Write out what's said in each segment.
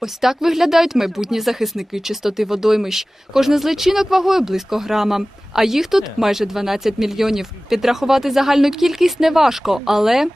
Ось так виглядають майбутні захисники чистоти водоймищ. Кожна з личинок вагою близько грама. А їх тут майже 12 мільйонів. Підрахувати загальну кількість неважко, але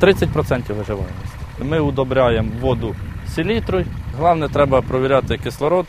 30% виживаємості. Ми удобряємо воду селітрою. Головне, треба провіряти кислород,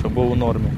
щоб був у нормі.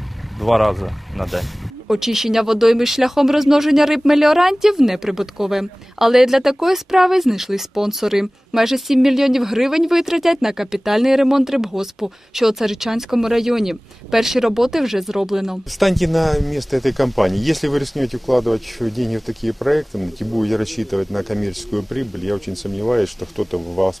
Два рази на день. очищення водоймищ шляхом розмноження риб меліорантів неприбуткове. Але й для такої справи знайшли спонсори. Майже 7 мільйонів гривень витратять на капітальний ремонт рибгоспу, що у Царичанському районі. Перші роботи вже зроблено. Станьте на место этой компании. Если вы рискнете вкладывать деньги в такие проекты и будете рассчитывать на коммерческую прибыль, я очень сомневаюсь, что кто-то в вас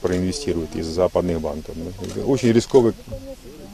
проинвестирует из западных банков. Очень рисковый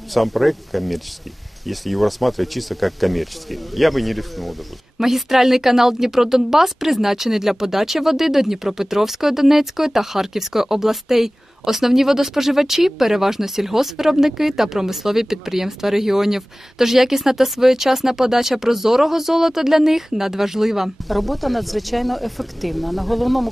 сам проект коммерческий, если его рассматривать чисто как коммерческий. Я бы не рискнул, допустим. Магістральний канал Дніпро-Донбас призначений для подачі води до Дніпропетровської, Донецької та Харківської областей. Основні водоспоживачі переважно сільгоспвиробники та промислові підприємства регіонів. Тож якісна та своєчасна подача прозорого золота для них надважлива. Робота надзвичайно ефективна. На головному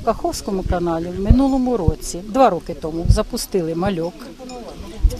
Каховському каналі в минулому році, два роки тому, запустили мальок.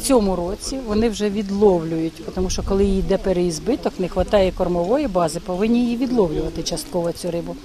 В цьому році вони вже відловлюють, тому що коли йде переізбиток, не вистачає кормової бази, повинні її відловлювати частково цю рибу.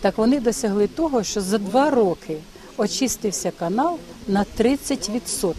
Так вони досягли того, що за два роки очистився канал на 30%.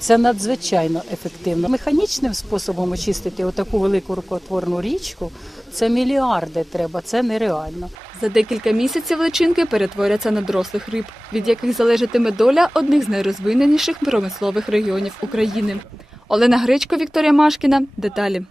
Це надзвичайно ефективно. Механічним способом очистити отаку велику рукотворну річку це мільярди треба, це нереально. За декілька місяців личинки перетворяться на дорослих риб, від яких залежатиме доля одних з найрозвиненіших промислових регіонів України. Олена Гречко, Вікторія Машкіна. Деталі.